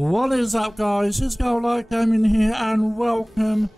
What is up guys, it's Go Like Gaming here and welcome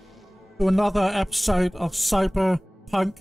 to another episode of Cyberpunk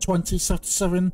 2077.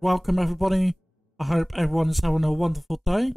Welcome everybody, I hope everyone is having a wonderful day.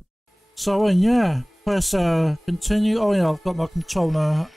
So uh, yeah, press uh, continue, oh yeah I've got my controller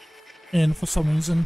in for some reason.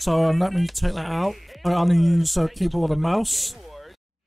So uh, let me take that out, I only use uh, keyboard and mouse.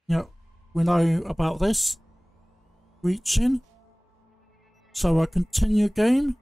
Yep, we know about this. Reaching. So I continue game.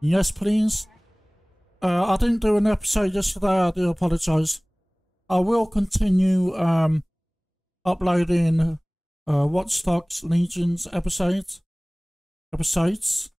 Yes, please. Uh, I didn't do an episode yesterday. I do apologise. I will continue um, uploading uh, Watch Dogs Legions episodes, episodes,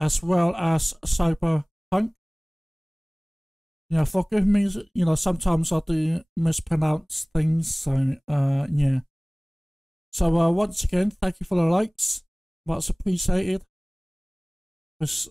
as well as Cyberpunk. Yeah, forgive me. You know, sometimes I do mispronounce things. So, uh, yeah. So, uh, once again, thank you for the likes much appreciated. This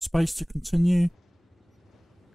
space to continue.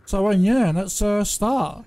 So uh, yeah, let's uh, start.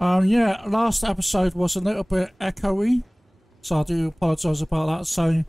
Um, yeah, last episode was a little bit echoey, so I do apologise about that. So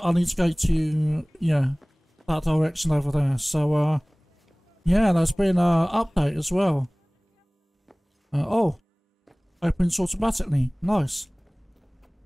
I need to go to yeah that direction over there. So uh, yeah, there's been an update as well. Uh, oh, opens automatically. Nice.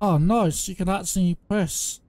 Oh, nice. You can actually press.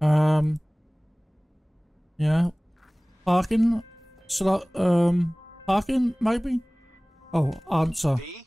Um. Yeah. Parking. So, um. Parking, maybe? Oh, answer. V?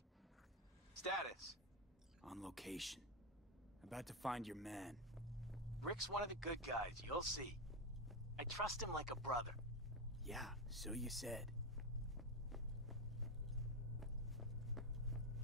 Status. On location. About to find your man. Rick's one of the good guys, you'll see. I trust him like a brother. Yeah, so you said.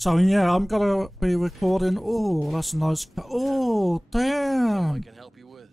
So yeah, I'm gonna be recording. Oh, that's a nice car. Oh, damn! I can help you with.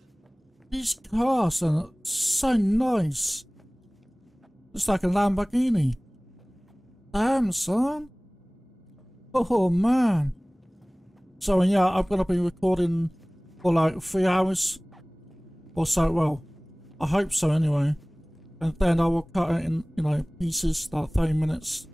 These cars are uh, so nice. It's like a Lamborghini. Damn, son. Oh man. So yeah, I'm gonna be recording for like three hours or so. Well, I hope so anyway. And then I will cut it in, you know, pieces, like 30 minutes.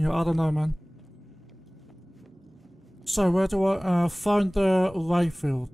Yeah, I don't know, man. So, where do I uh, find the Rayfield?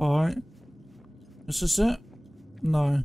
Alright. Is this it? No.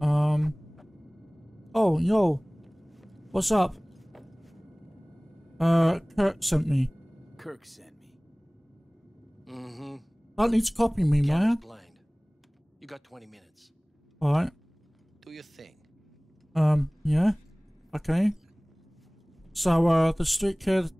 Um. Oh, yo. What's up? Uh, Kirk sent me. Kirk sent me. Mm-hmm. That needs to copy me, man. blind. You got 20 minutes. Alright. Do your thing. Um, yeah. Okay. So, uh, the street kid,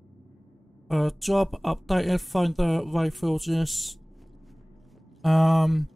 uh, job updated, find the yes. Um,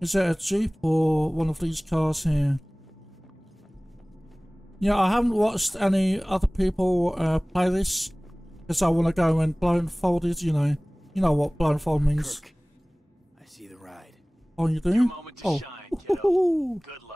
is it a Jeep or one of these cars here? Yeah, I haven't watched any other people, uh, play this, because I want to go in blindfolded, you know. You know what blindfold means. Kirk. I see the ride. Oh, you do? Your moment to oh. shine. Good luck.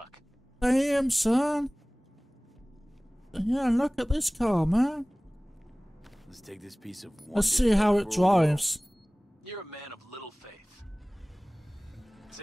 Damn, son. Yeah, look at this car, man. Let's take this piece of Let's see how it drives. You're a man of little faith.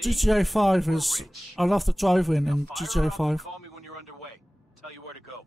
GTA 5 is... I love the driving in GTA up and 5. Call me when you're underway. Tell you where to go.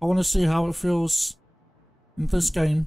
I want to see how it feels in this game.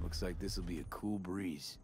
Looks like this will be a cool breeze.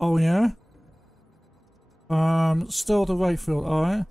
Oh, yeah? Um, still the Rayfield, alright.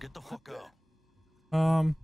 Get the fuck out. Um...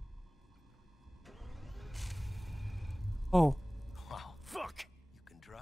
Oh, Wow. Fuck! You can drive.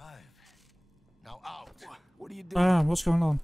Now out. What are you doing? damn, what's going on?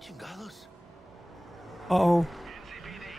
Chingados. Uh-oh.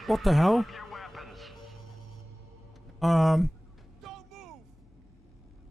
What the hell? Um, Don't move!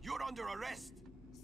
You're under arrest!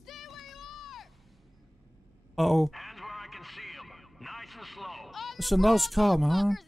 Stay where you are! uh-oh. Hands where I can see 'em. Nice and slow. On It's the a nice ground, car, man.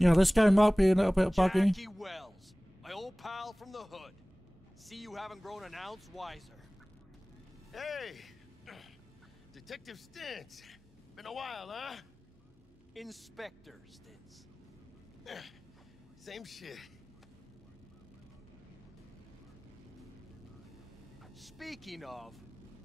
Motherfuckers, now! Yeah, this game might be a little bit buggy. Jackie Welles, my old pal from the hood. See you haven't grown an ounce wiser. Hey, Detective Stintz. Been a while, huh? Inspector Stintz. Same shit. Speaking of,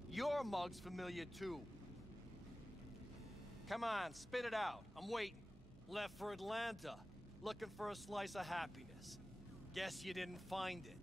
your mug's familiar too. Come on, spit it out. I'm waiting. Left for Atlanta, looking for a slice of happiness. Guess you didn't find it.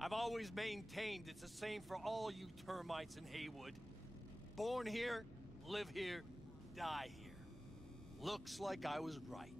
I've always maintained it's the same for all you termites in Heywood. Born here, live here, die here. Looks like I was right.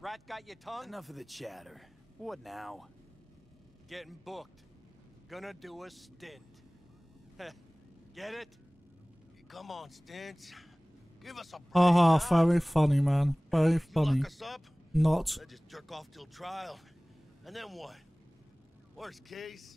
Rat got your tongue? Enough of the chatter. What now? Getting booked. Gonna do a stint. Get it? Come on, Stance. Give us a break. Haha, huh? very funny, man. Very funny. lock us up, Not. I just jerk off till trial. And then what? Worst case,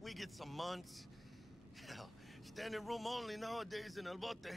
we get some months. Hell, standing room only nowadays in El Bote.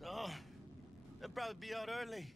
So, they'll probably be out early.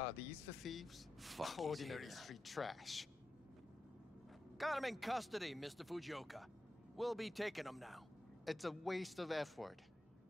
Are these the thieves? Fuck, Ordinary yeah. street trash. Got him in custody, Mr. Fujioka. We'll be taking him now. It's a waste of effort.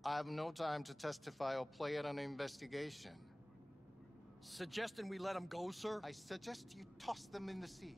I have no time to testify or play at an investigation. Suggesting we let him go, sir? I suggest you toss them in the sea.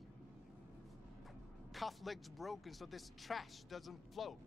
Cuff legs broken so this trash doesn't float.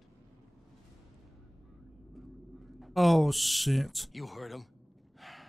Oh, shit. You heard him.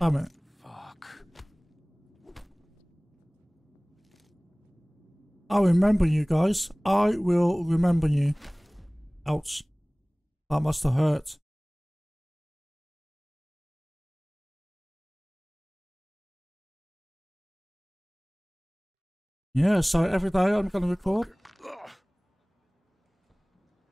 Damn it. Fuck. I'll remember you guys. I will remember you. Ouch. That must have hurt. Yeah, so every day I'm going to record.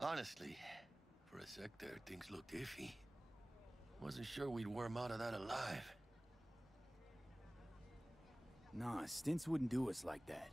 Honestly, for a sec there, things looked iffy. Wasn't sure we'd worm out of that alive. Nah, Stints wouldn't do us like that.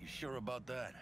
You sure about that?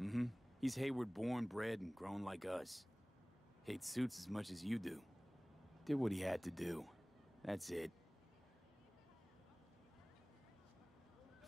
Mm-hmm. He's Heywood born, bred, and grown like us. Hates suits as much as you do. Did what he had to do. That's it.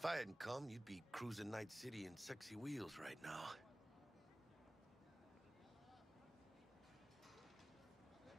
If I hadn't come, you'd be cruising Night City in sexy wheels right now.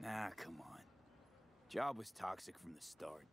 Nah, come on. Job was toxic from the start.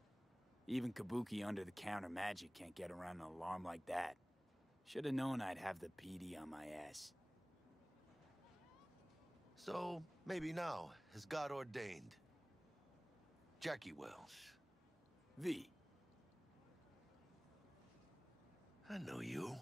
Even Kabuki under-the-counter magic can't get around an alarm like that. Should have known I'd have the PD on my ass. So, maybe now, as God ordained. Jackie Welles. V, I know you.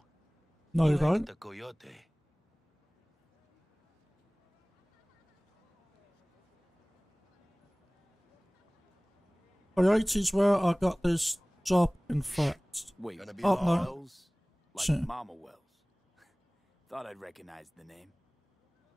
No, you ain't don't. The coyote. Coyotes where I got this job, in fact. wait, Gonna be Oh, no. Welles? Like Shit. Mama Welles. Thought I'd recognize the name.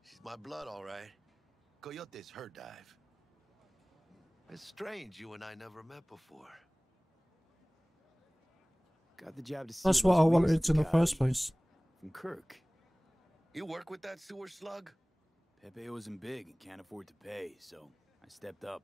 She's my blood, all right. Coyote's her dive. It's strange you and I never met before. Got the job to see That's what I wanted at in the first place. From Kirk. You work with that sewer slug? Pepe wasn't big and can't afford to pay, so I stepped up.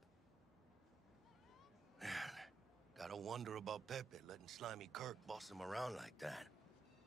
Gotta wonder about Pepe letting Slimy Kirk boss him around like that.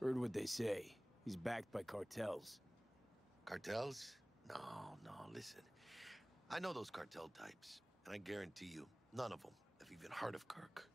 Heard what they say. He's backed by cartels. Cartels? No, no, listen. I know those cartel types, and I guarantee you, none of them have even heard of Kirk.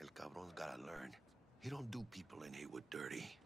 El cabron's gotta learn. He don't do people in Heywood dirty.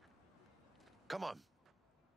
Come on,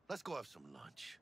let's go have some lunch.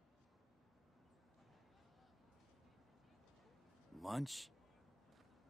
Lunch?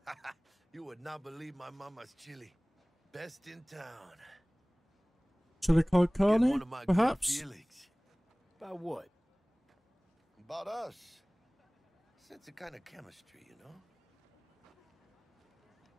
you would not believe my mama's chili. Best in town. Chili con Get one carne, of my good perhaps? About what? About us. Sense a kind of chemistry, you know?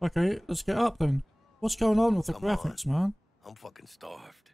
Okay, let's get up then. What's going on with the Come on. graphics, man? I'm fucking starved.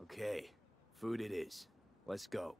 Okay, food it is. Let's go.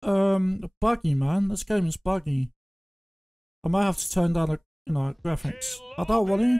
Um, buggy, man. This game is buggy. I might have to turn down the, you know, graphics. I don't want to,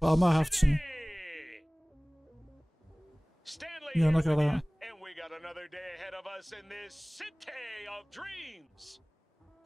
but I might have to. Stanley Yeah, here look at with that. And we got another day ahead of us in this city of dreams.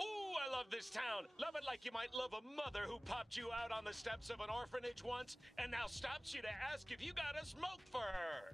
Ooh, I love this town. Love it like you might love a mother who popped you out on the steps of an orphanage once and now stops you to ask if you got a smoke for her.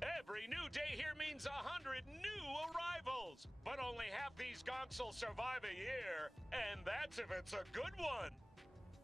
Every new day here means a hundred new arrivals, but only half these gonks will survive a year, and that's if it's a good one.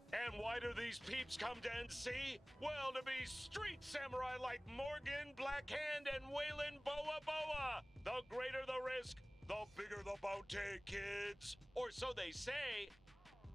And why do these peeps come to NC? Well, to be street samurai like Morgan, Blackhand, and Weyland Boa Boa. The greater the risk, the bigger the bounty, kids. Or so they say.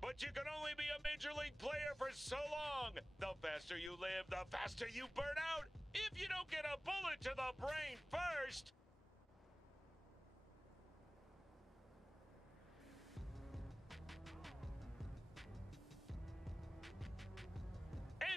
But you can only be a major league player for so long. The faster you live, the faster you burn out. If you don't get a bullet to the brain first.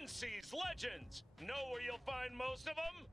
NC's legends. Know where you'll find most of them?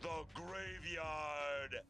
The graveyard.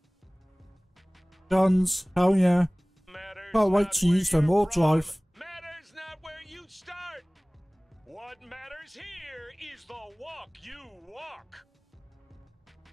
Guns, hell yeah. Matters Can't wait to use them or from. drive. Matters not where you start. What matters here is the walk you walk.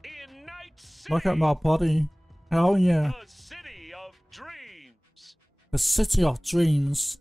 In Night City, Look at my body. Hell yeah. the city of dreams. The City of Dreams.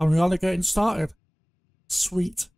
And we're only getting started. Sweet.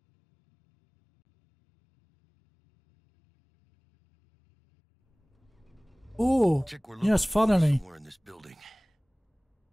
Oh, Chick we're looking yes, for finally. Somewhere in this building.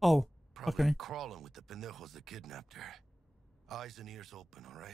Oh, Probably okay. crawling with the pendejos that kidnapped her. Eyes and ears open, all right?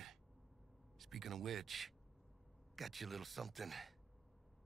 Speaking of which, got you a little something.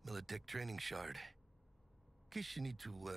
Militech training shard. In case you need to, uh,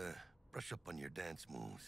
brush up on your dance moves.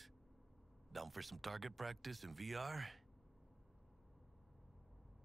Down for some target practice in VR?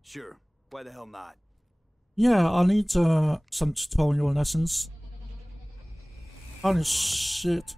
Sure. Why the hell not? Yeah, I need uh, some tutorial lessons. Holy shit.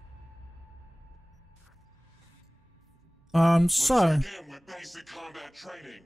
Um, so, with basic combat training.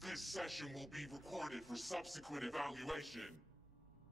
This session will be recorded for subsequent evaluation.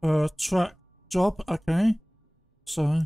uh, track job, okay. So,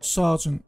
Sergeant.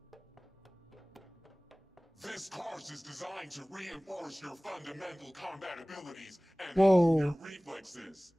This course is designed to reinforce your fundamental combat abilities and Whoa. your reflexes.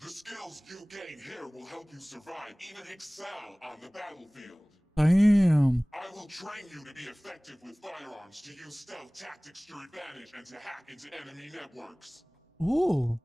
The skills you gain here will help you survive, even excel on the battlefield. Damn. I will train you to be effective with firearms, to use stealth tactics to your advantage, and to hack into enemy networks. Ooh.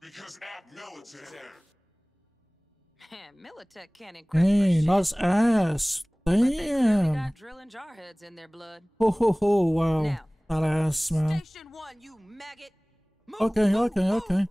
Because at Militech, Man, Militech can't encrypt Hey, for shit. nice ass. But they Damn. got drilling jarheads in their blood. Ho ho ho, wow. Now. That ass, man. Station one, you maggot. Move, Okay, move, okay, move. okay.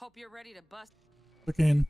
Hope you're ready to bust. Begin.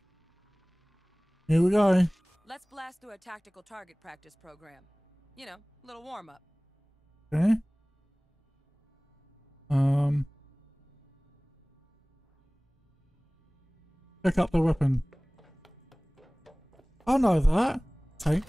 Here we go. Let's blast through a tactical target practice program. You know, little warm up. Okay. Um. Pick up the weapon. I know that. Take.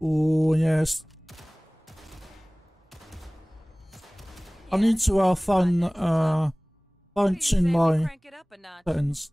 Oh, yes. I need to have fun, uh, punching my Crank it up a notch. buttons.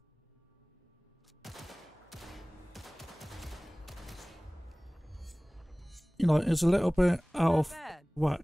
You know, it's a little bit out Not of bad, whack.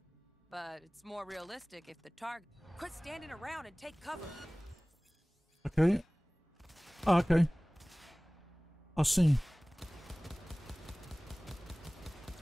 but it's more realistic if the target. Quit standing around and take cover. Okay. Ah, okay. I see.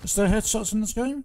Is there headshots in this game?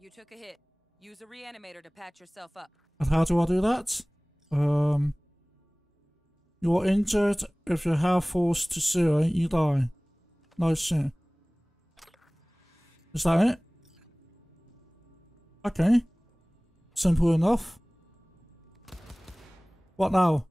You took a hit. Use a reanimator to patch yourself up. And how do I do that? Um, you're injured. If your health falls to zero, you die. No shit. Is that it? Okay. Simple enough. What now?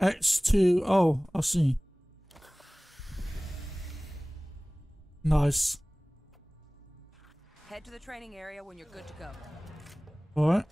X2. Oh, I see. Nice. Head to the training area when you're good to go. Alright.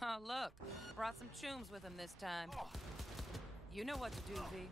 Oh, look. Brought some chooms with him this time. You know what to do, V.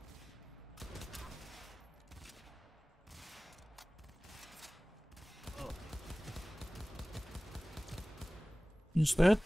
instead.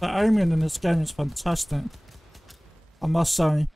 The aiming in this game is fantastic. I must say.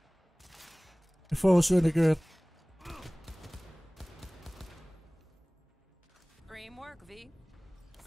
It feels really good. Dream work, V.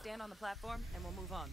Stand on the platform and we'll move on.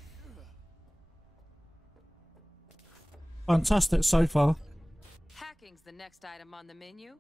Fantastic so far. Hacking's the next item on the menu.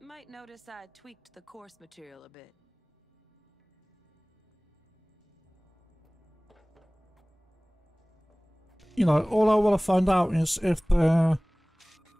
Might notice I tweaked the course material a bit. You know, all I want to find out is if the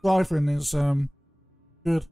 driving is um good.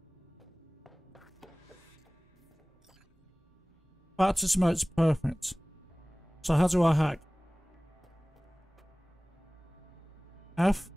Practice makes perfect. So how do I hack? F.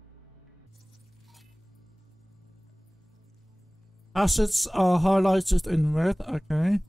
Assets are highlighted in red, okay.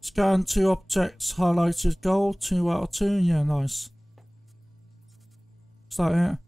Scan two objects highlighted gold, two out of two, yeah, nice. Is that it?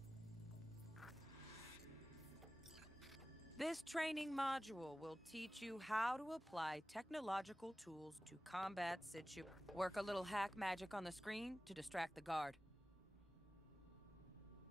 This training module will teach you how to apply technological tools to combat situ. Work a little hack magic on the screen to distract the guard.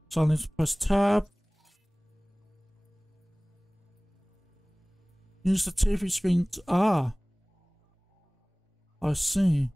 So I need to press tab. Use the TV screen to, ah. I see.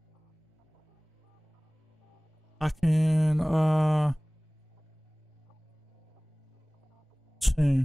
I can, uh, two.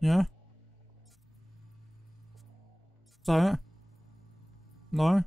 Yeah? Is that it? No?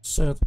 Said.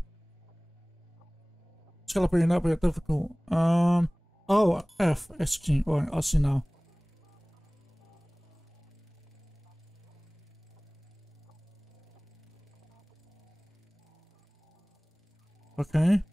It's gonna be a difficult. Um, oh, F. Right, I see now. Okay.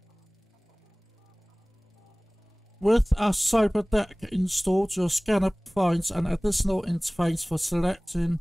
With a Cyber Deck installed, your scanner finds an additional interface for selecting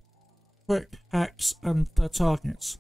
quick hacks and their targets.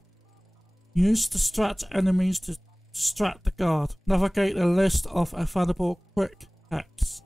Use distract enemies to distract the guard. Navigate a list of available quick hacks.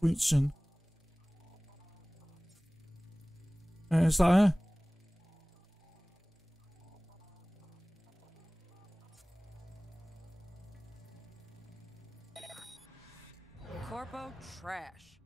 Reaching. Uh, is that it? Corpo trash.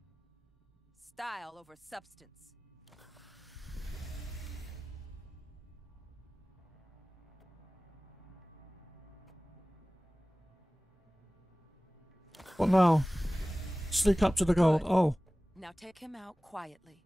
Style over substance. What now? Sneak up to the gold. Oh, Now take him out quietly.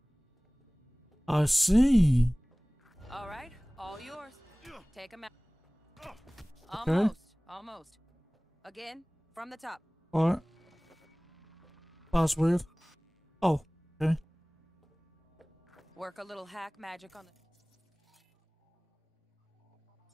I see. All right, all yours. Take him out. Oh. Okay. Almost, almost. Again, from the top. Alright. That's weird. Oh, okay. Work a little hack magic on the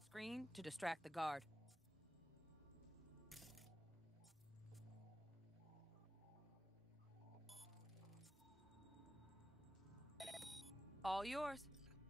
screen to distract the guard. All yours.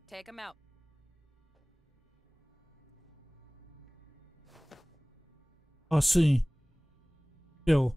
Take him out. I see. Kill.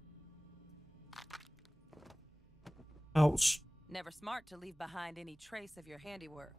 Ouch. Never smart to leave behind any trace of your handiwork,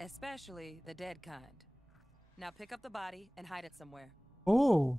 especially the dead kind. Now pick up the body and hide it somewhere. Oh.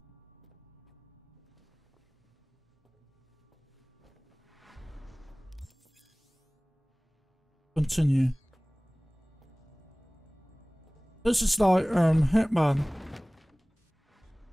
Continue. This is like um Hitman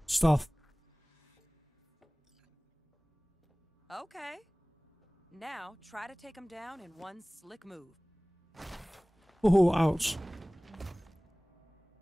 stuff. Okay. Now try to take him down in one slick move. Oh, ouch.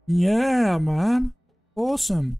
Yeah, man. Awesome.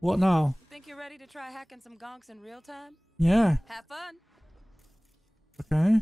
What now? Think you're ready to try hacking some gonks in real time? Yeah. Have fun. Okay.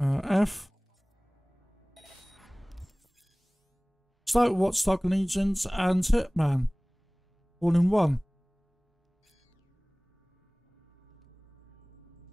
Uh, F. Like Watchdog Legions and Hitman. All in one.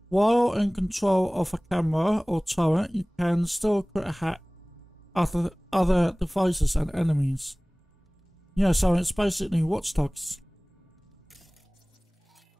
While in control of a camera or turret, you can still a hack other other devices and enemies. Yeah, so it's basically Watchdogs.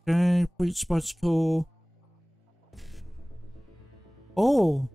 Okay, breach protocol. Oh,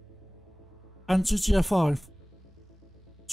and GTA 5.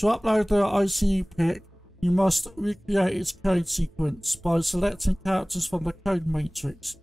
To upload the ICE pick, you must recreate its code sequence by selecting characters from the code matrix.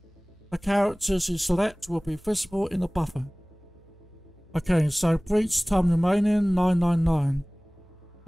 The characters you select will be visible in the buffer. Okay, so breach time remaining 999.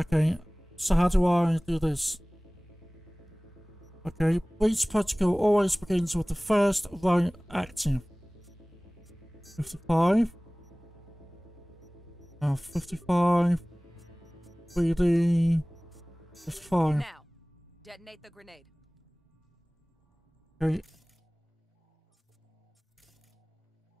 Okay, so how do I do this? Okay, breach protocol always begins with the first row active. 55. Uh, 55. 3D. That's fine. Now, detonate the grenade. Okay.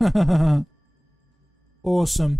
awesome.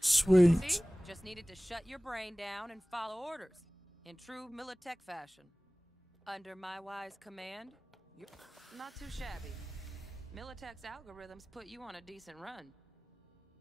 Sweet. See? Just needed to shut your brain down and follow orders. In true Militech fashion. Under my wise command, you're not too shabby. Militech's algorithms put you on a decent run.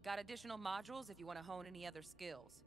Got additional modules if you want to hone any other skills.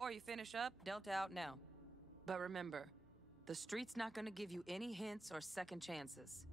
Or you finish up, Delta out now. But remember, the street's not gonna give you any hints or second chances.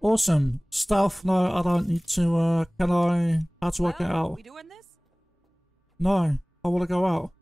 Awesome. Stealth, no, I don't need to, uh, can I, how do I get Well, out? We doing this? No, I want to go out.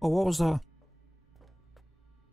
Oh, what was that?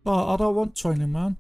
No, I don't want training, man.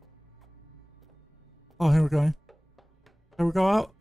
Oh, here we go. Here we go out?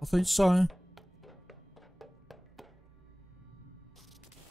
I think so.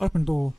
Open door.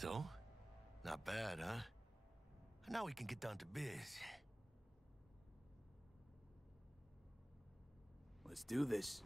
So? Not bad, huh? Now we can get down to biz. Let's do this.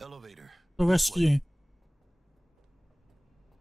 Elevator. The rescue.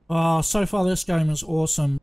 Ah, so far this game is awesome.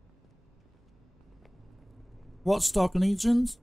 Watchdog Legions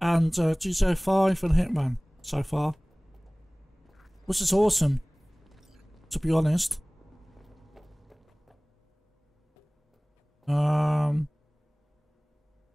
and uh, GTA 5 and Hitman so far. Which is awesome, to be honest. Um,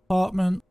apartment.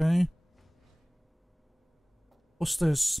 Okay. What's this?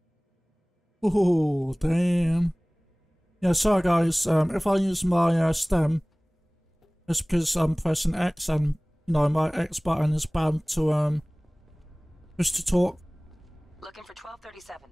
Oh, damn. Yeah, sorry guys, um, if I use my uh, stem, it's because I'm pressing X and, you know, my X button is bound to, um, push to talk. Looking for 1237.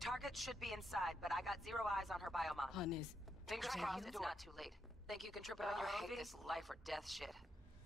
Target should be inside, but I got zero eyes on her biomon. Honest. Fingers crossed it's not too late. Think you can trip it on your hate this life or death shit.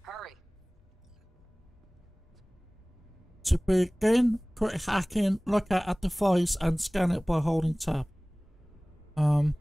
Hurry. To begin, quick hacking, look at a device and scan it by holding tab. Um,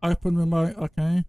open remote, okay.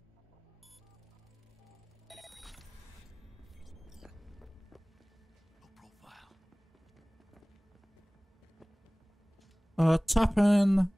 Uh, tap in,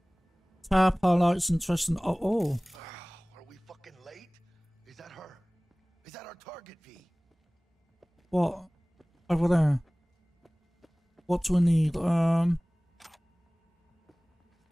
tab highlights interesting. Oh, oh, Are we fucking late? Is that her? Is that our target, V? What? Over there. What do we need? Um.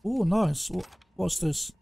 Oh, nice. What, what's this?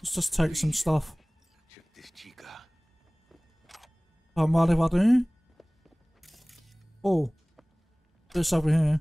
Let's just take some stuff. Chica. Um, mind I do? Oh. This over here.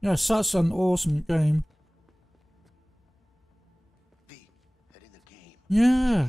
Yes, that's an awesome game. Yeah.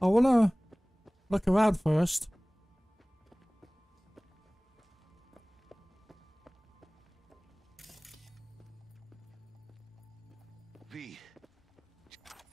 I wanna look around first.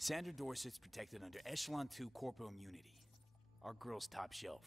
Sandra Dorset's protected under Echelon 2 Corporal Immunity. Our girl's top shelf.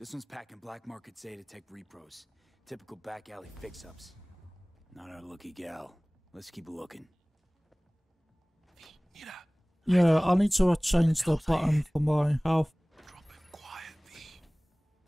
This one's packing black market Zetatech repros. Typical back alley fix-ups. Not our lucky gal. Let's keep looking. mira. Yeah, I need to change the button for my health. Drop him quiet, V.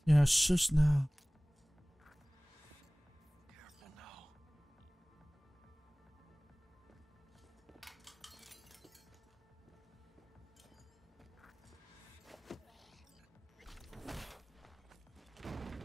Yeah, shush now.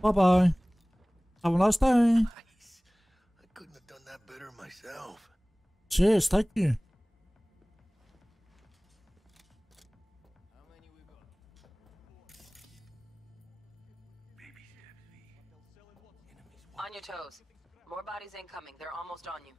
Bye bye. Have a nice day. Nice. I couldn't have done that better myself. Cheers, thank you. On your toes. More bodies incoming. They're almost on you.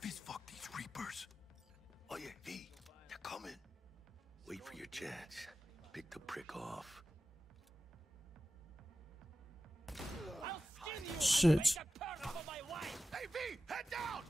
Fist fuck these Reapers. Oh yeah, V, they're coming. Wait for your chance. Pick the prick off. Shit. Hey V, head down!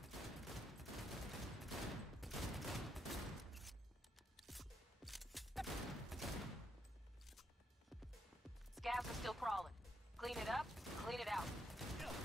Scabs are still crawling. Clean it up, clean it out.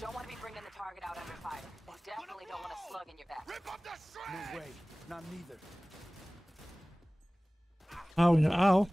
Don't want to be bringing the target out under fire. And definitely don't want a slug in your back. Rip up the No way. Not neither. Ow, yeah, ow.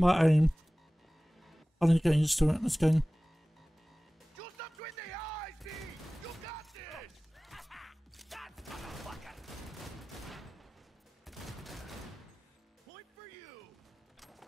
My aim. I need to get used to it in this game. Just up between the eyes, V! You got this! that motherfucker! Point for you!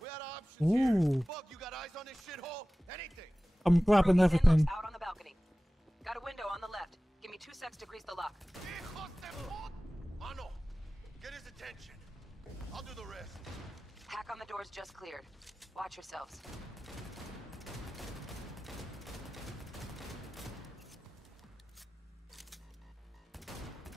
We had options Ooh. here. Fuck, you got eyes on this shithole? Anything! I'm grabbing everything. Out on the balcony. Got a window on the left. Give me two secs to grease the lock. Hijos de put- Mano, get his attention. I'll do the rest. Hack on the doors just cleared. Watch yourselves.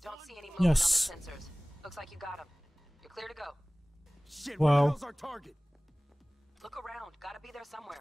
Don't see any movement Yes. on the sensors. Looks like you got them. You're clear to go. Shit, Wow. where the our target? Look around. Gotta be there somewhere.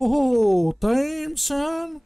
Oh, damn, son.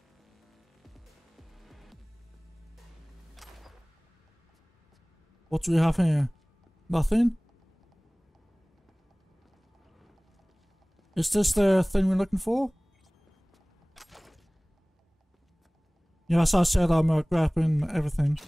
What do we have here? Nothing? Is this the thing we're looking for? Yes, I said I'm uh, grabbing everything.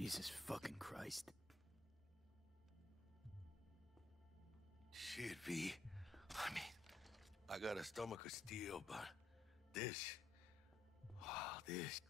Jesus fucking Christ. Shit, V. I mean, I got a stomach of steel, but this. Wow, this.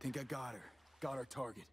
Think I got her. Got our target.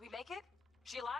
We make it? She alive?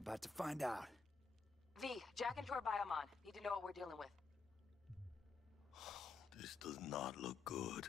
About to find out. V, jack into her biomon. Need to know what we're dealing with. This does not look good.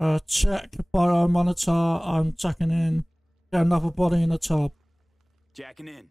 Uh, check bio monitor. I'm checking in. Get another body in the tub. Jacking in.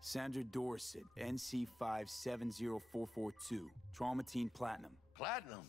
Sandra Dorset, NC570442, Trauma Team Platinum. Platinum?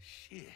Shit.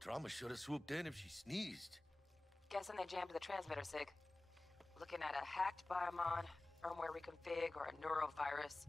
Trauma should have swooped in if she sneezed. Guessing they jammed the transmitter, Sig. Looking at a hacked biomon, firmware reconfig, or a neurovirus.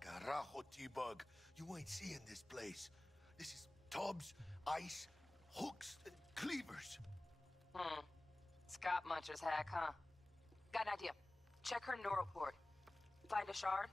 Carajo, T-Bug. You ain't seeing this place. This is tubs, ice, hooks, and cleavers. Hmm. Scott Muncher's hack, huh? Got an idea. Check her neural port. Find a shard?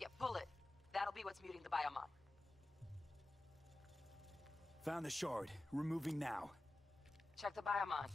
Yeah, pull it. That'll be what's muting the biomon. Found the shard. Removing now. Check the biomon.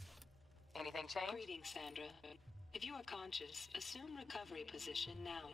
Anything change? Greetings, Sandra. If you are conscious, assume recovery position now.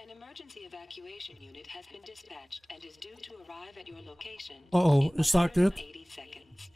An emergency evacuation unit has been dispatched and is due to arrive at your location. Uh-oh, in is that good? 180 seconds.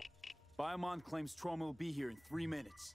Biomon claims trauma will be here in three minutes.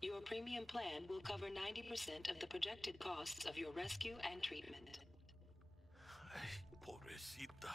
Your premium plan will cover 90% of the projected costs of your rescue and treatment. Ay, pobrecita.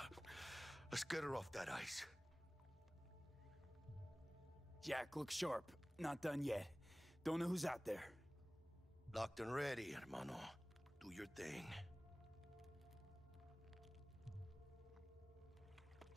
Let's get her off that ice. Jack, look sharp. Not done yet. Don't know who's out there. Locked and ready, hermano. Do your thing.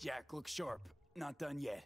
Jack, look sharp. Not done yet.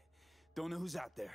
Don't know who's out there.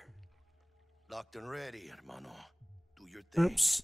Locked and ready, hermano. Do your thing. Oops.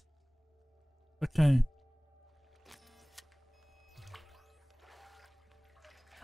Okay.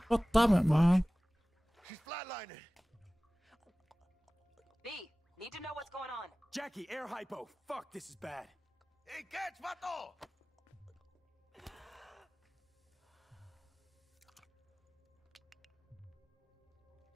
God damn it, man. She's flatlining. V, need to know what's going on. Jackie, air hypo. Fuck, this is bad. Hey, catch, vato!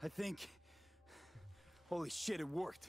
I think. Holy shit, it worked.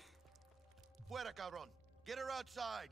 Fuera, cabrón. Get her outside.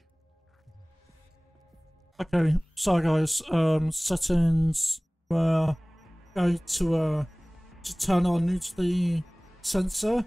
Okay, so guys, um, settings where go to uh to turn on nudity sensor.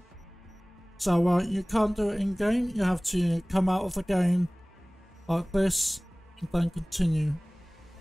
So uh, you can't do it in game. You have to come out of the game like this and then continue.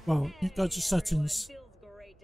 Well, you go to settings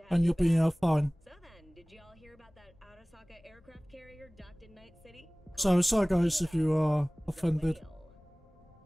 and you'll be uh, fine. So then, did y'all hear about that Arasaka aircraft carrier docked in Night City? So sorry guys if you are offended.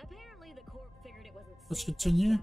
Apparently, the corp figured it wasn't Let's continue.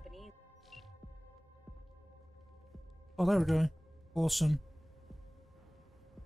Oh, there we go. Awesome.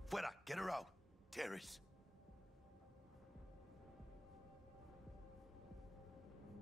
Fuera, get her out. Terrace.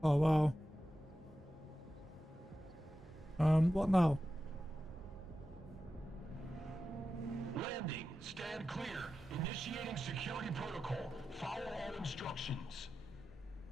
Oh wow. Um, what now? Landing. Stand clear. Initiating security protocol. Follow all instructions.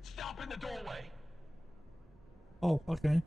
Stop in the doorway. Oh, okay.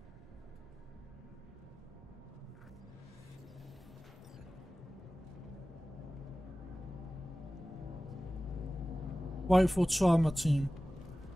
Wait for trauma team.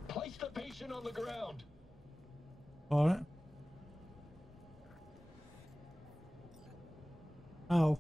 Place the patient on the ground. Alright. Ow.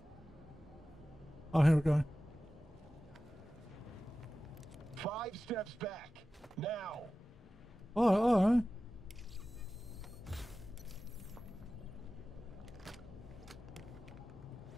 Oh, here we go. Five steps back. Now. Oh, alright.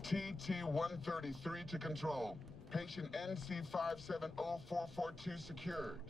TT-133 to control. Patient NC570442 secured.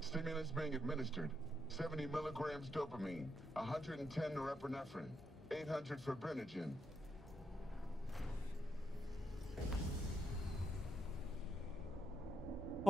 Stimulants being administered. 70 milligrams dopamine, 110 norepinephrine, 800 fibrinogen.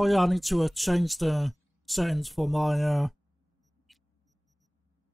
Oh yeah, I need to uh, change the settings for my uh,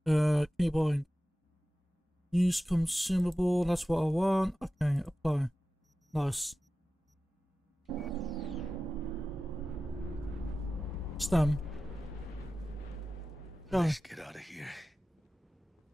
uh, keyboard. Use consumable, that's what I want. Okay, apply. Nice. Stem. Go. Let's get out of here.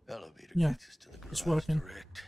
Elevator Yeah, gets us to the garage it's working. direct.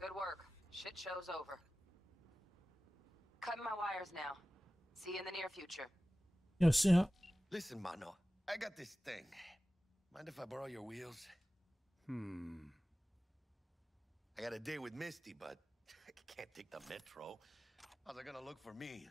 Good work. Shit show's over. Cutting my wires now. See you in the near future. Yes, yeah. Listen, mano. I got this thing. Mind if I borrow your wheels? Hmm. I got a date with Misty, but I can't take the metro. How's it gonna look for me?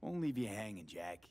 Won't leave you hanging, Jack.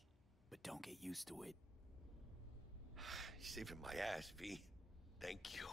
But don't get used to it. You're saving my ass, V. Thank you.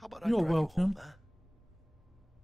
How about I You're drive welcome. home, huh?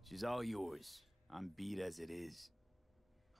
She's all yours. I'm beat as it is.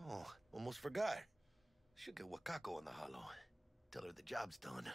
Oh, almost forgot. Should get Wakako in the holo. Tell her the job's done.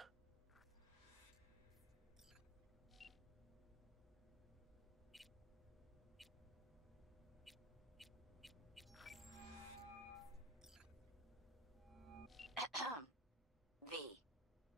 v,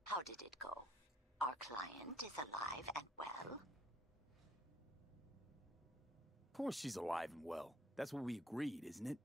how did it go? Our client is alive and well? Of course she's alive and well. That's what we agreed, isn't it?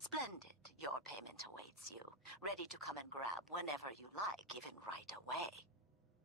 Splendid. Your payment awaits you, ready to come and grab whenever you like, even right away.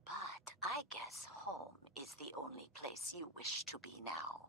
But I guess home is the only place you wish to be now.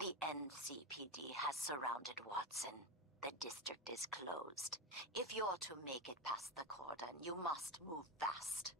The NCPD has surrounded Watson. The district is closed. If you're to make it past the cordon, you must move fast.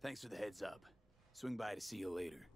Thanks for the heads up. Swing by to see you later.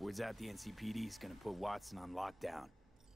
Word's out the NCPD's gonna put Watson on lockdown.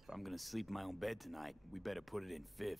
If I'm gonna sleep in my own bed tonight, we better put it in fifth.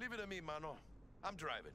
Leave it to me, mano. I'm driving.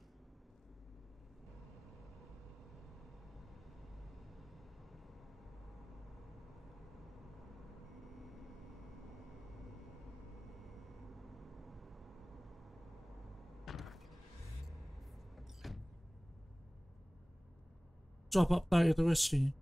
Job updated the whiskey.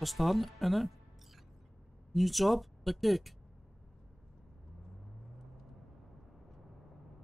That's done, innit? New job? The gig.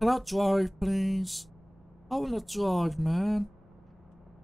Can I drive, please? I want to drive, man.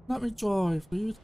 Let me drive, dude.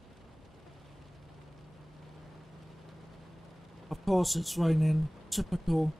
Of course it's raining. Typical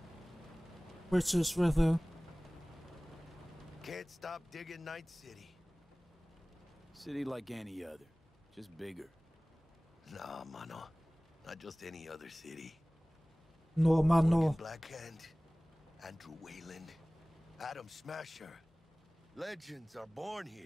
British weather. Can't stop digging Night City. City like any other, just bigger. Nah, mano. Not just any other city. No, man, Morgan no. Blackhand, Andrew Weyland, Adam Smasher. Legends are born here.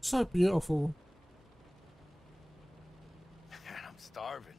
So beautiful. Man, I'm starving.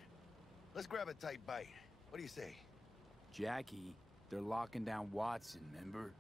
Let's grab a tight bite. What do you say? Jackie, they're locking down Watson, remember?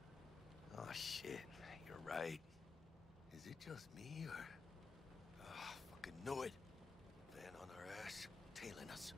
Oh, shit. You're right. Is it just me, or... Oh, fucking knew it. Van on our ass, tailing us.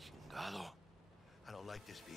Chingado. I don't like this, V.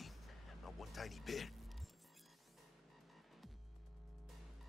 Not one tiny bit.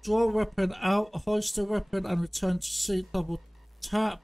Draw weapon out, hoist the weapon and return to seat double tap.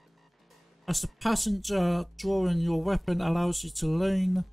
As the passenger drawing your weapon allows you to lean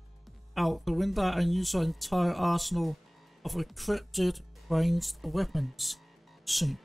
out the window and use your entire arsenal of encrypted ranged weapons. Shoot.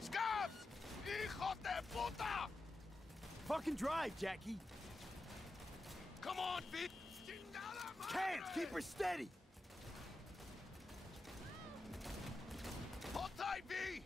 Scabs! Hijos de puta! Fucking drive, Jackie. Come on, V! Can't keep her steady. Hold tight, V!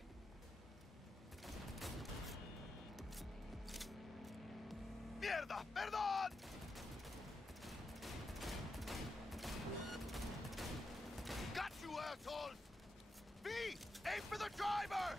Mierda! Perdón! Got you, assholes! V! Aim for the driver!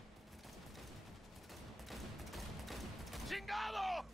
Chingado!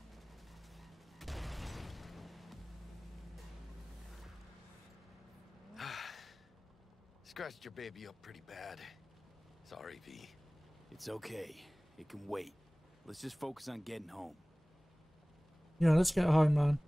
Scratched your baby up pretty bad. Sorry, V. It's okay. It can wait. Let's just focus on getting home. Yeah, let's get home, man.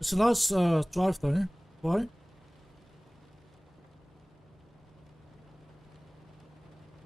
It's a nice uh, drive, though, right?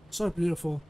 So beautiful.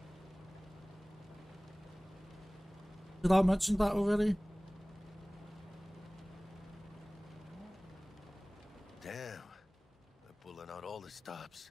Did I mention that already? Damn. They're pulling out all the stops.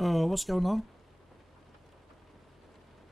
Uh, what's going on?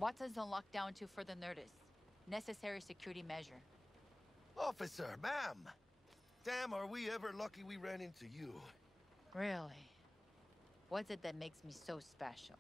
Watson's on lockdown to further notice. Necessary security measure. Officer, ma'am! Damn, are we ever lucky we ran into you. Really? What's it that makes me so special?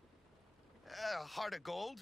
Uh, heart of gold?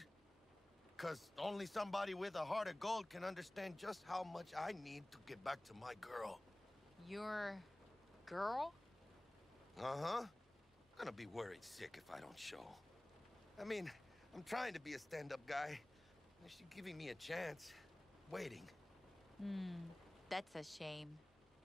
Cause only somebody with a heart of gold can understand just how much I need to get back to my girl. Your girl? Uh-huh. Gonna be worried sick if I don't show. I mean, I'm trying to be a stand-up guy. and She's giving me a chance. Waiting. Hmm, that's a shame.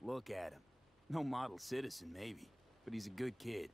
Look at him. No model citizen, maybe, but he's a good kid.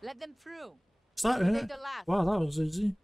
Let them through. Is that it? Wow, that was easy.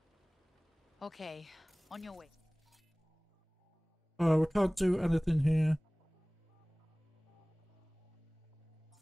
Okay, on your way. Uh, we can't do anything here.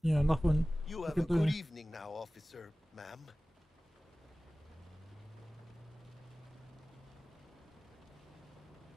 Yeah, nothing. You have can a do. good evening now, officer, ma'am.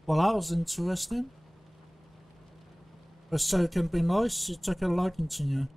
Well, that was interesting. But so it can be nice. She took a liking to you.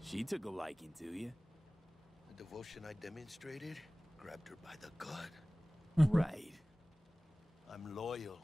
She took a liking to you. The devotion I demonstrated grabbed her by the gut. right. I'm loyal,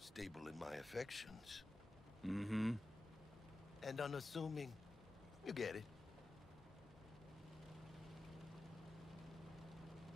stable in my affections, Mm-hmm. and unassuming. You get it.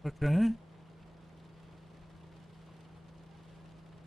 Okay.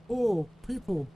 Oh, people.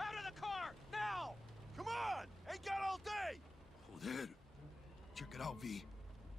Out of the car! Now! Come on! Ain't got all day! Joder. Check it out, V.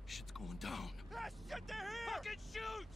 Shit's going down. Ah, shit, they're here! Fucking shoot!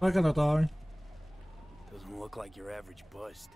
They're gonna die. Doesn't look like your average bust.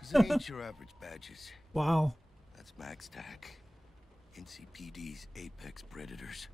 Cause they ain't your average badges. Wow. That's max MaxTac. NCPD's apex predators.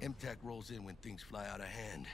MTAC rolls in when things fly out of hand.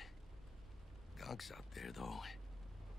Gonks out there, though.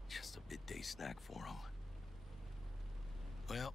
Just a midday snack for them. Well,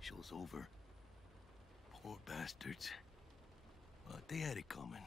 show's over. Poor bastards. But they had it coming.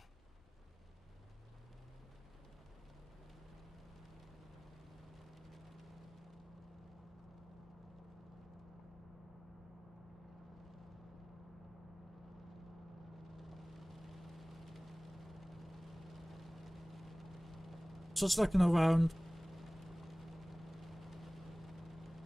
Just looking around.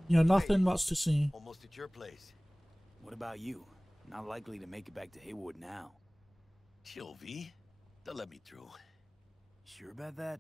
You know, nothing much to see. Almost at your place. What about you? Not likely to make it back to Heywood now. Chill, V. They'll let me through. Sure about that?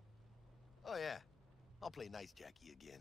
Oh, yeah. I'll play nice Jackie again.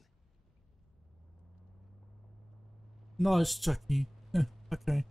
Nice, Jackie. Yeah, okay.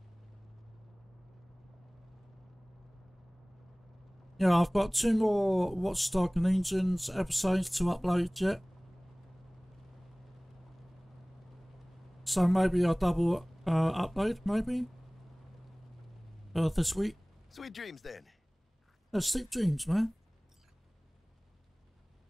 Yeah, I've got two more Watchdog and Legions episodes to upload yet. So maybe I'll double uh, upload, maybe? Uh, this week. Sweet dreams, then. Uh, sleep dreams, man.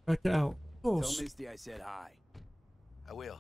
Back it out. Of course. Tell Misty I said hi. I will.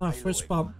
Ah, fist bump.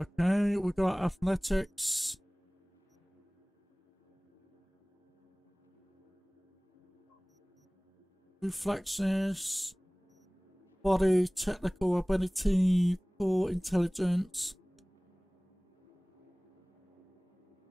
Okay, we got athletics. Reflexes. Body, technical ability, core intelligence.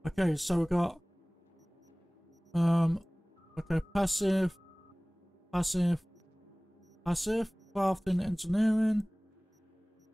Okay, so we got um okay, passive, passive, passive, crafting engineering.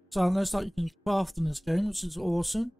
So it looks like you can craft in this game, which is awesome.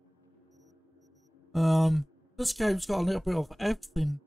Um this game's got a little bit of everything.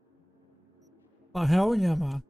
Like hell yeah man.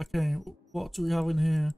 Okay, what do we have in here?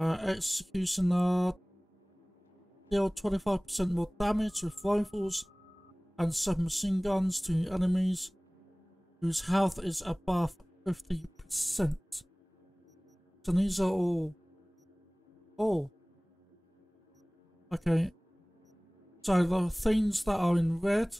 Uh, executioner deal 25% more damage with rifles and submachine guns to enemies whose health is above 50%. So these are all... Oh. Okay. So the things that are in red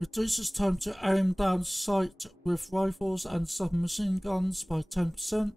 reduces time to aim down sight with rifles and submachine guns by 10%.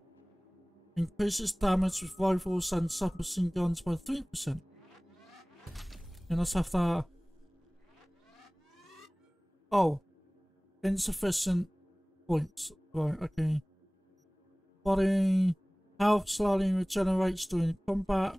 Increases damage with rifles and submachine guns by 3%. And let's have that. Oh. Insufficient points. Right, okay. Body. Health slowly regenerates during combat.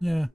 Yeah.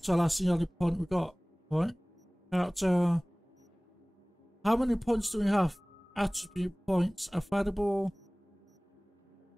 So that's the only point we got, right? Character. How many points do we have? Attribute points available.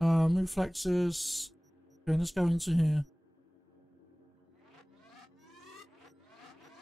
Um, reflexes. Okay, let's go into here.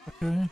Okay.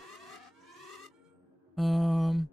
Um.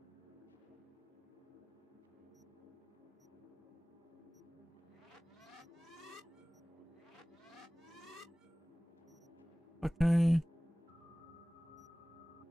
Okay.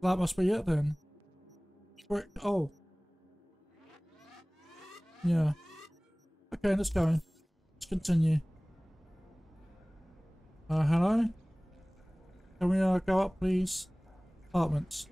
That must be it then. Quick. Oh. Yeah. Okay, let's go. Let's continue. Uh, hello? Can we uh, go up, please? Apartments.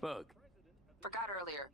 Bug. Forgot earlier.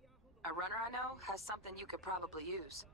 A runner I know has something you could probably use.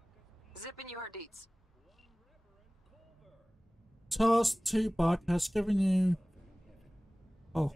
Zip in your deets. Task 2 bug has given you... Oh.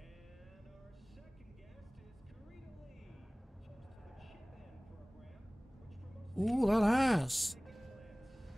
Ooh, that ass.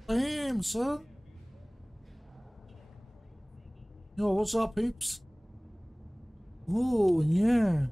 Damn, son. Yo, what's up, peeps? Ooh, yeah.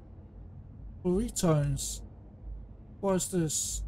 Burritos. What is this?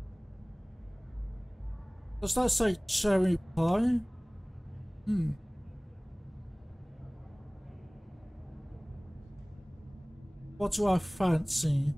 Does that say cherry pie? Hmm. What do I fancy?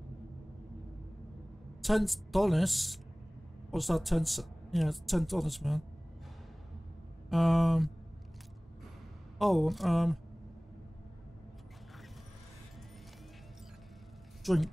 Ten dollars? What's that? Ten? Yeah, ten dollars, man. Um. Oh, um. Drink.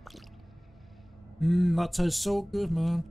Mmm, that tastes so good, man.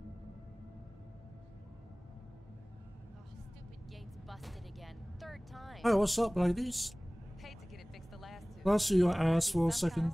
Gates busted again. Third time. Hey, what's up, ladies? Paid to get it fixed the last two. Can I see your ass for a second?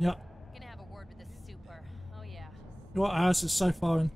Yep. Gonna have a word with super. Oh yeah. Your ass is so fine.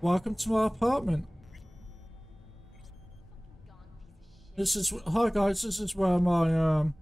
Welcome to my apartment. This is hi guys. This is where my um,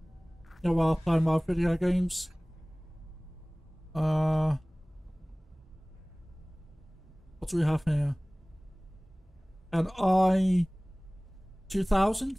you know, where I play my video games. Uh, what do we have here? An i. Two thousand.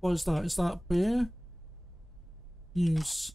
What is that? Is that beer? Use.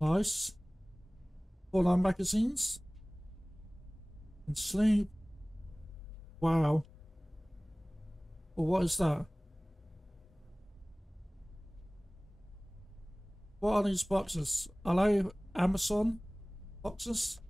ice, our magazines. And sleep. Wow. Well, what is that? What are these boxes? They Amazon boxes?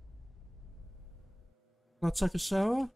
Can I take a shower?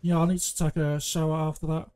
Yeah, I need to take a shower after that.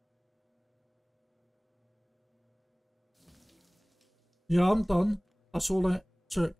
Yeah, I'm done. That's all it took.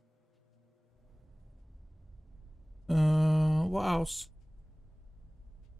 Uh, what else?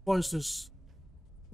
What is this?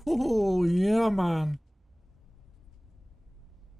Oh, yeah, man.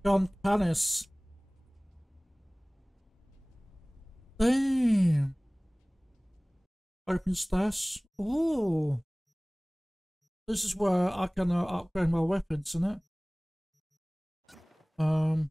John Panis. Damn. Open stash. Oh. This is where I can uh, upgrade my weapons, isn't it? Um.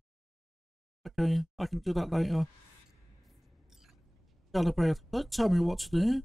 Okay, I can do that later. Calibrate. Don't tell me what to do.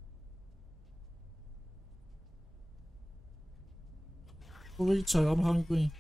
Burrito, I'm hungry.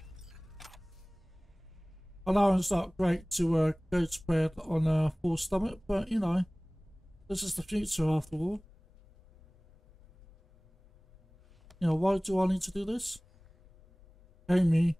I know it's not great to uh, go to bed on a full stomach, but you know, this is the future after all. You know, why do I need to do this? Hey, me.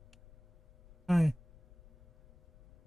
Hey.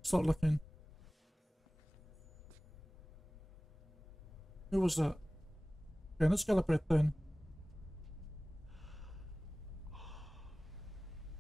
Stop looking. Who was that? Okay, let's get a bed then.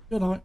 Good night.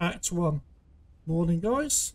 Act 1. Morning, guys.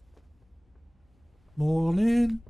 Morning.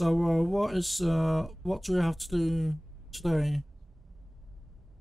So, uh, what is, uh, what do we have to do today?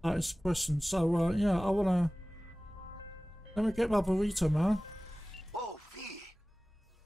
That is the question. So, uh, yeah, I wanna, let me get my burrito, man. Oh, V.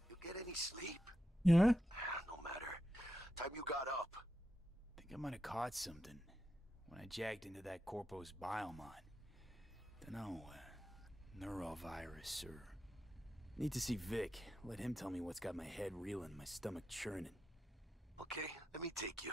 You get any sleep? Yeah? No matter. Time you got up. think I might have caught something when I jacked into that Corpo's biomon. Dunno, uh, neurovirus or... Need to see Vic. Let him tell me what's got my head reeling, my stomach churning. Okay, let me take you.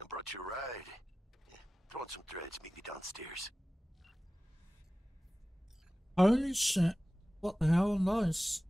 I brought you a ride. Yeah, throw on some threads, meet me downstairs. Holy shit. What the hell? Nice.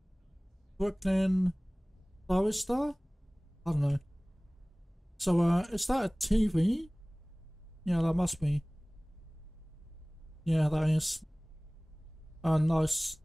Brooklyn Flower Star? I don't know. So, uh, is that a TV? Yeah, that must be. Yeah, that is. Uh, nice.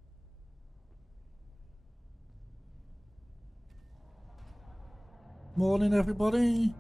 Morning, everybody.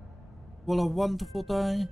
What a wonderful day.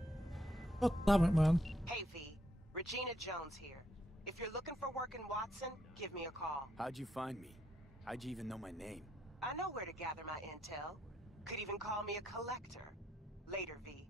God damn it, man. Hey V, Regina Jones here. If you're looking for work in Watson, give me a call. How'd you find me? How'd you even know my name? I know where to gather my intel. Could even call me a collector. Later, V.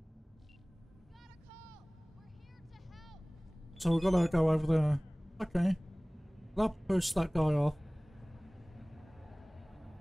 So we're gonna go over there. Okay. I'll push that guy off.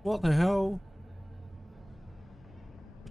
What the hell?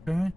Okay.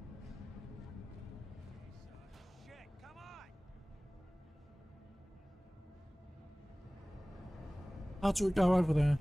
How do we go over there?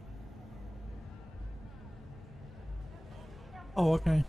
Oh, okay.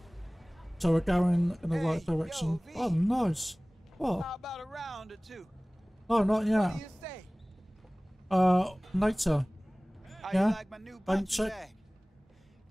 So we're going in the right direction. oh, nice. What? How about a round or two? Oh, not yet. What do you say? Uh, later. How yeah? like my new Don't check. bag?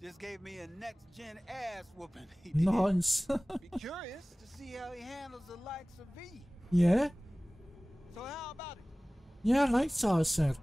Just gave me a next gen ass whooping. Nice. Be curious to see how he handles the likes of V. yeah? So how about it? Yeah, later, I said.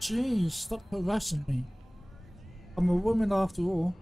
Jeez, stop harassing me. I'm a woman after all.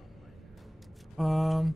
Um.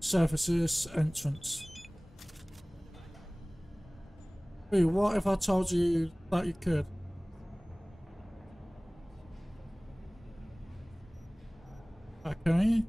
Services entrance. Hey, what if I told you that you could? Okay.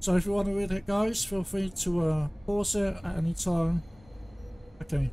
So if you want to read it, guys, feel free to uh, pause it at any time. Okay.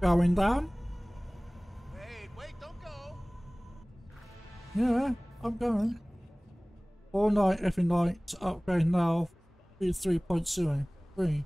Going down? Wait, wait, don't go. Yeah, I'm going. All night, every night, to upgrade now. Be 3.0. Free.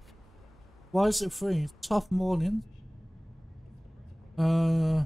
Why is it free? Tough morning. Uh.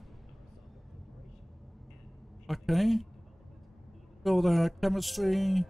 Okay. Build a chemistry.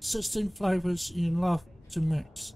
16 flavors you love to mix.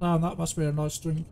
Damn, that must be a nice drink.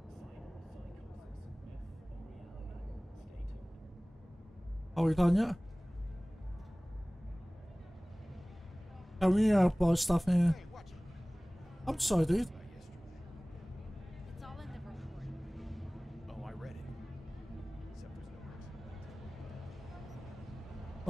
Are we done yet? Can we uh, buy stuff here? I'm sorry, dude.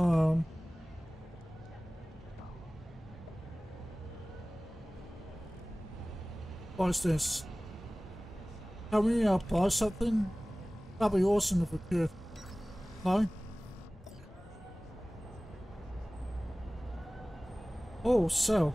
Um. What's this? Can we uh, buy something? That'd be awesome if we could. No? Oh, sell.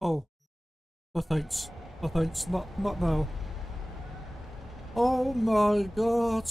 Oh. No thanks. No thanks. Not, not now. Oh my god.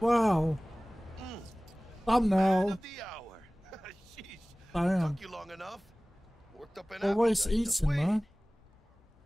Wow. Thumbnail. Damn. you long enough. Worked up an Always appetite, eating, wait. man.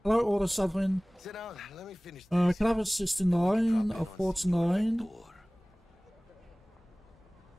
Hello, order something. Sit down. Let me finish Uh, can I have a 69, a 49?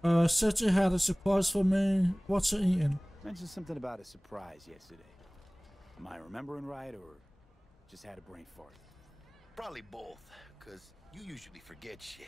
Uh, said you had a surprise for me. What's you eating? Mentioned something about a surprise yesterday. Am I remembering right, or just had a brain fart? Probably both, because you usually forget shit.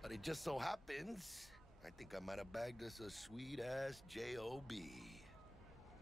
But it just so happens, I think I might have bagged us a sweet-ass J.O.B.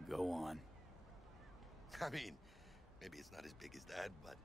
Go on. I mean, maybe it's not as big as that, but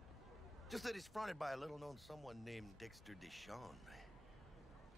just that it's fronted by a little-known someone named Dexter Deshawn.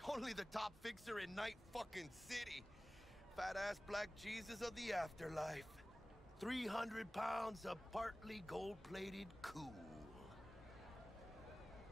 Only the top fixer in Night fucking City. Fat-ass black Jesus of the afterlife. 300 pounds of partly gold-plated cool.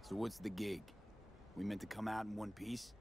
So what's the gig? We meant to come out in one piece?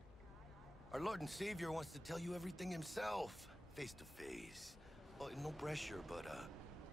Our Lord and Savior wants to tell you everything himself, face to face. Oh, no pressure, but uh,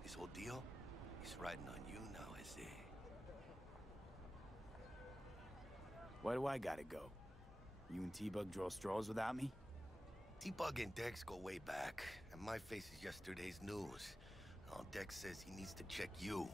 this whole deal, he's riding on you now, I see. Why do I gotta go? You and T-Bug draw straws without me? T-Bug and Dex go way back, and my face is yesterday's news. Now Dex says he needs to check you,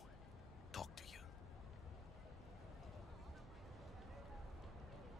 talk to you.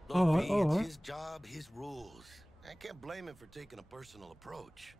Look, Alright, V, alright. it's his job, his rules. I can't blame him for taking a personal approach.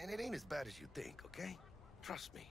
And it ain't as bad as you think, okay? Trust me.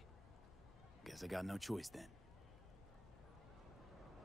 Guess I got no choice then.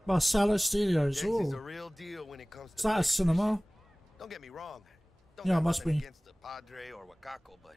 Marcella Studios. Dex is a Oh, real deal when it comes to is that a cinema? Don't get me wrong. Don't Yeah, it must be. against the Padre or Wakako, but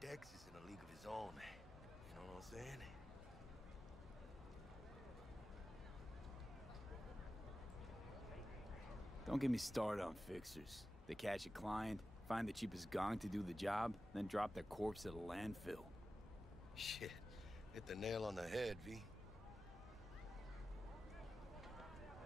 Dex is in a league of his own. You know what I'm saying? Don't get me started on fixers. They catch a client, find the cheapest gonk to do the job, then drop their corpse at a landfill. Shit. Hit the nail on the head, V.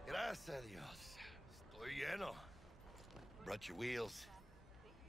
Gracias a Dios. Estoy lleno. Brought your wheels.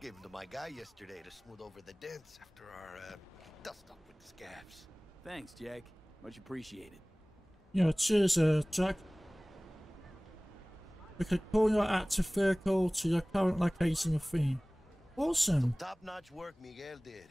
Gave them to my guy yesterday to smooth over the dents after our uh, dust up with the scabs. Thanks, Jack. Much appreciated. Yeah, cheers, uh, Jack. We could call your active vehicle to your current location of theme. Awesome. Top-notch work Miguel did.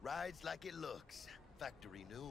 Rides like it looks. Factory new.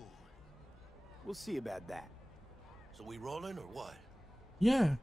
We'll see about that. So we rolling or what? Yeah,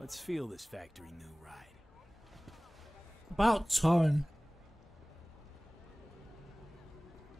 Let's feel this factory new ride. about time.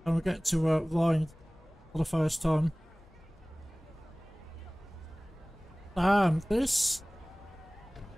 And we get to uh, ride for the first time. Damn, this?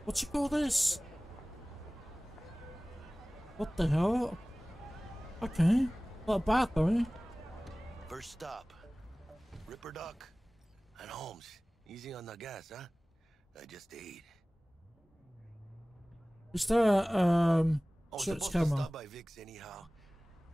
What you call this? What the hell? Okay, not bad though. First stop. Ripperdoc. And Holmes. Easy on the gas, huh? I just ate. Is there um I was Shit's supposed to camera. stop by Vic's anyhow.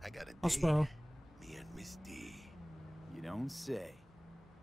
I got a I date. Me and Miss D. You don't say.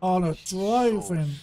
Oh, no, driving.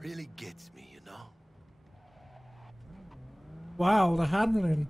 Really gets me, you know? Wow, the handling.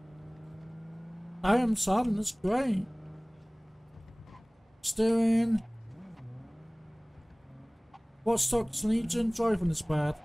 I am son, it's great. Steering. What stocks Legion driving is bad.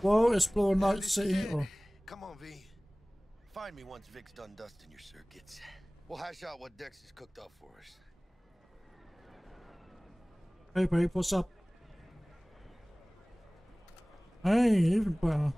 Whoa, explore Night City. Oh, Come on, V. Find me once Vic's done dusting your circuits. We'll hash out what Dex has cooked up for us. hey babe, what's up? Hey, even better.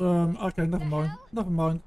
Um, okay, never mind. Never mind.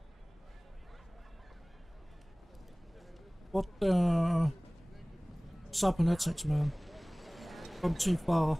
What the... Cybernetics, man. Gone too far.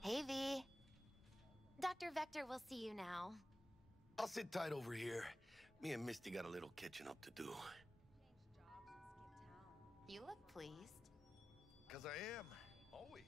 Hey, V. Dr. Vektor will see you now. I'll sit tight over here. Me and Misty got a little catching up to do. You look pleased. Cause I am. Always.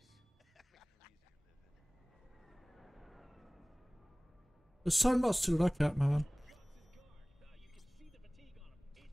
There's so much to look at, man.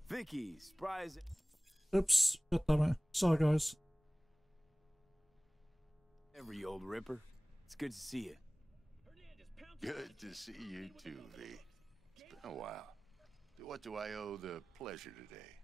Vicky, surprise. Oops, God damn it. Sorry, guys. Every old ripper. It's good to see you. Good to see you too, V. Been a while. What do I owe the pleasure today?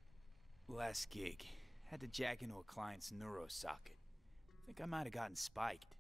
Last gig. Had to jack into a client's neuro socket. Think I might have gotten spiked.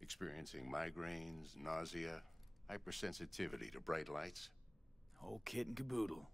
Experiencing migraines, nausea, hypersensitivity to bright lights? Whole kit and caboodle.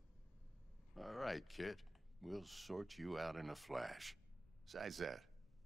All right, kid. We'll sort you out in a flash. Besides that,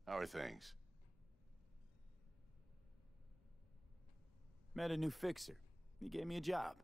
how are things? Met a new fixer. He gave me a job.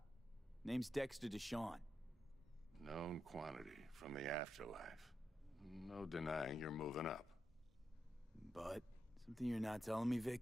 Name's Dexter Deshawn. Known quantity from the afterlife. No denying you're moving up. But something you're not telling me, Vic?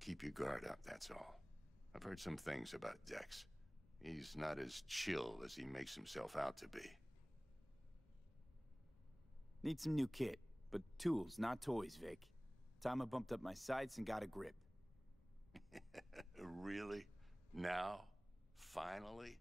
Keep your guard up, that's all. I've heard some things about Dex. He's not as chill as he makes himself out to be. Need some new kit, but tools, not toys, Vic. Time I bumped up my sights and got a grip. really? Now? Finally?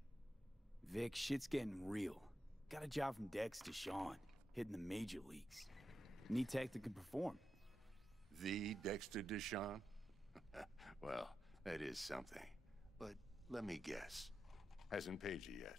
Vic, shit's getting real. Got a job from Dex to Sean, hitting the major leagues. Need tech that can perform. The Dexter Deshawn? well, that is something. But let me guess. Hasn't paid you yet.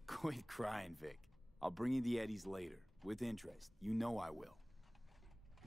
Quit crying, Vic. I'll bring you the Eddies later, with interest. You know I will.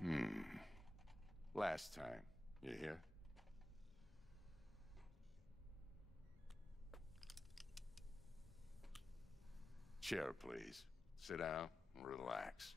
Hmm. Last time. You hear? Chair, please. Sit down and relax.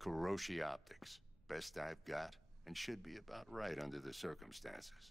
Kiroshi Optics. Best I've got, and should be about right under the circumstances.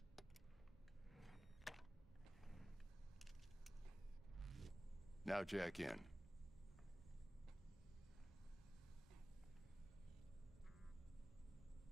Now jack in.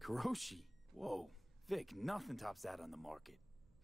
Kiroshi? Whoa. Vic, nothing tops that on the market.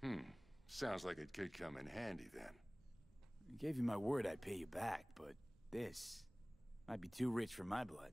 Hmm. Sounds like it could come in handy then. I gave you my word I'd pay you back, but this might be too rich for my blood.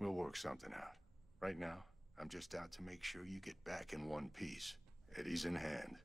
We'll work something out. Right now, I'm just out to make sure you get back in one piece. Eddie's in hand.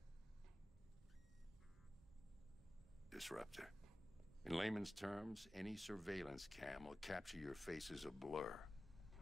Disruptor. In layman's terms, any surveillance cam will capture your face as a blur.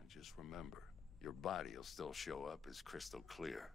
And just remember, your body will still show up as crystal clear.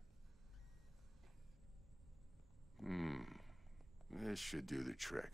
Hmm. This should do the trick.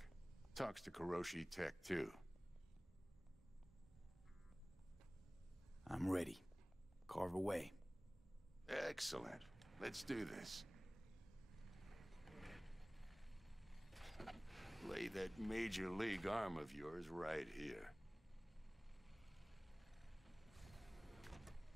Talks to Kiroshi Tech, too. I'm ready. Carve away. Excellent. Let's do this. Lay that major league arm of yours right here.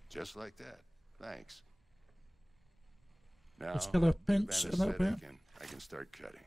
Just like that. Thanks. Now, Just gotta do pinch a little bit. anesthetic and I can start cutting.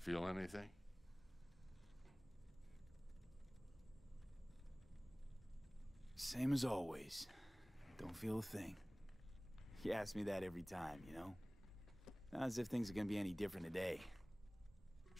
Feel anything? Same as always. Don't feel a thing. You ask me that every time, you know? Not as if things are gonna be any different today.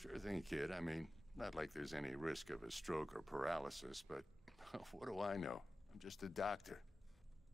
Sure thing, kid. I mean, not like there's any risk of a stroke or paralysis, but what do I know? I'm just a doctor.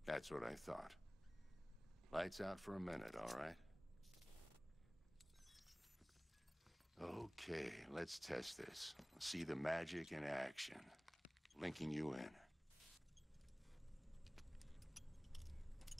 That's what I thought. Lights out for a minute, all right? Okay, let's test this. See the magic in action. Linking you in.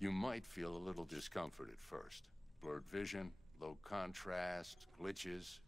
You might feel a little discomfort at first. Blurred vision, low contrast, glitches.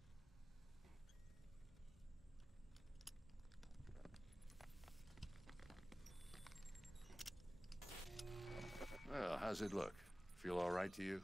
Well, how's it look? Feel all right to you?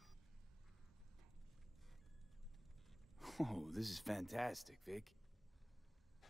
Oh, this is fantastic, Vik.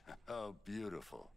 oh, beautiful.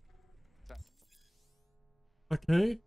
Okay.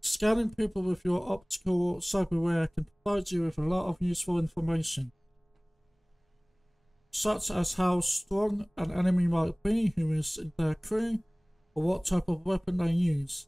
Scanning people with your optical cyberware can provide you with a lot of useful information, such as how strong an enemy might be, who is in their crew, or what type of weapon they use.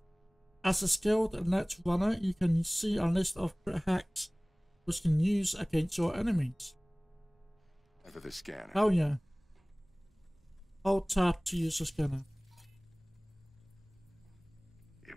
As a skilled net runner, you can see a list of quickhacks which can use against your enemies. For the scanner. Oh yeah. Hold tab to use the scanner.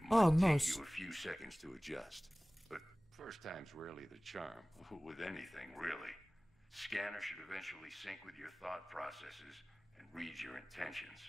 It Oh, might nice. take you a few seconds to adjust. But first time's rarely the charm. With anything, really. Scanner should eventually sync with your thought processes and read your intentions.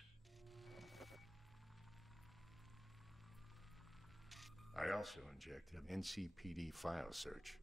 I also injected an NCPD file search.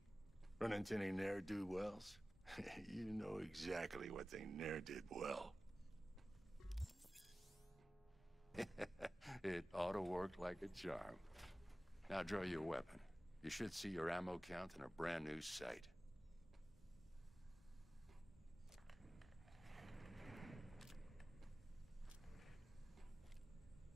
Run into any ne'er-do-wells? you know exactly what they ne'er did well. it ought to work like a charm. Now draw your weapon. You should see your ammo count in a brand new sight.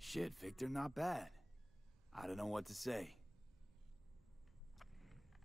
Shit, Viktor, not bad. I don't know what to say.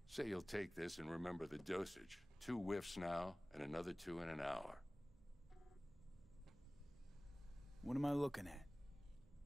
Say you'll take this and remember the dosage. Two whiffs now, and another two in an hour. What am I looking at?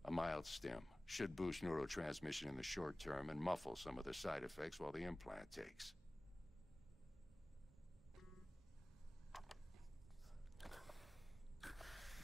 A mild stim. Should boost neurotransmission in the short term and muffle some of the side effects while the implant takes.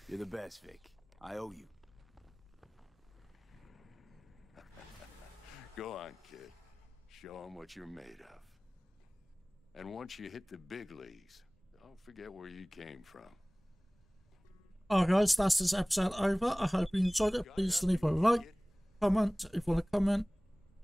You're the best, Vik. I owe you. Go on, kid. Show 'em what you're made of. And once you hit the big leagues, don't forget where you came from. Alright guys, that's this episode over. I hope you enjoyed it. Please leave a like, comment if you want to comment.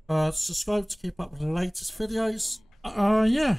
Uh, subscribe to keep up with the latest videos. Uh, yeah.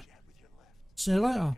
See you later.